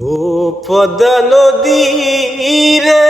ও পদ্মা নদী রে।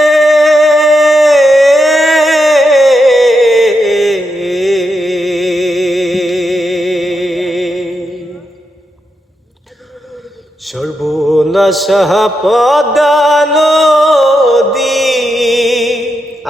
সর্বনাশা পদ্মা নদী।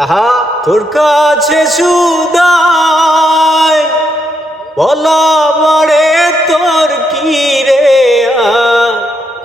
আহা, তোর কাছে সুদাই বলা মরে তোর কি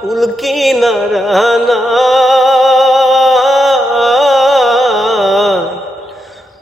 কুল কিনারা না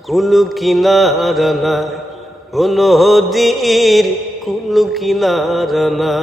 কুল কিনারা না ও নদীর কুল কিনারা না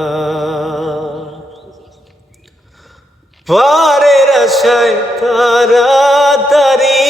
পারের আশায় তাড়াতাড়ি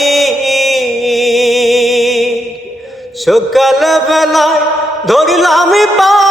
সকাল বেলায় ধরিলাম পারি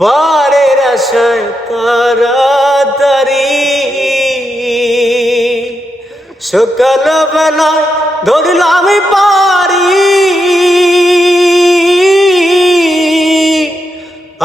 পারের আশায় তাড়াতাড়ি। সকাল বেলায় ধরিলাম পারি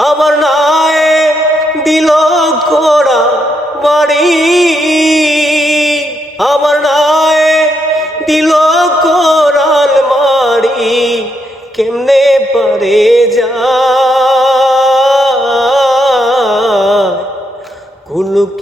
আমার নায়ে দিল কোড়া বাড়ি। আমার নায়ে দিল কোরাল মারি কেমনে পারে যা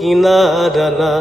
কুলু কিনারা না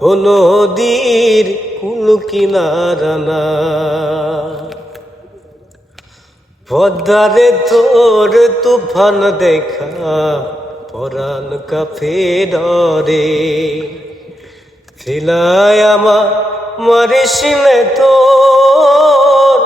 ও নদীর কুলু কিনারা না পদ্মারে তোর তুফান দেখা, পরাণ কাফে ডরে। ফিলায় আমার মারিসিনে তোর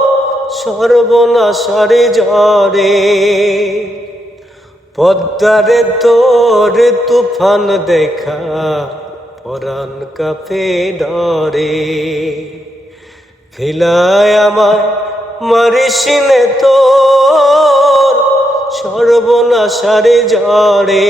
সর্বনাশারে ঝরে পদ্মারে তোর তুফান দেখা, পরাণ কাফে ডরে। ফিলায় আমার মারিসিনে তোর সর্বনাশারে ঝরে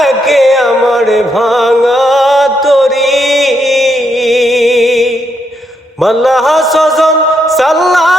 একে আমার ভাঙা তরি। মাল্লাহ সজন সাল্লাহ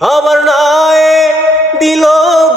আমার নায়ে দিল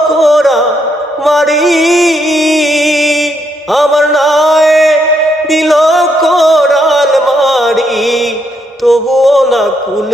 কোরা মারি। আমার নায়ে দিল কোরাল মারি, তবুও না কুল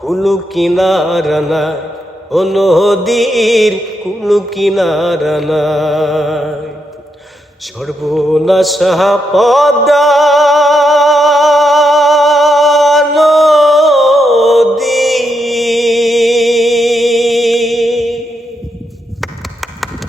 কুলু কিনারা নাই ও নদীর কুলু কিনারা নাই সর্বনাশা পদ্মা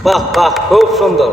বাহ বাহ খুব সুন্দর।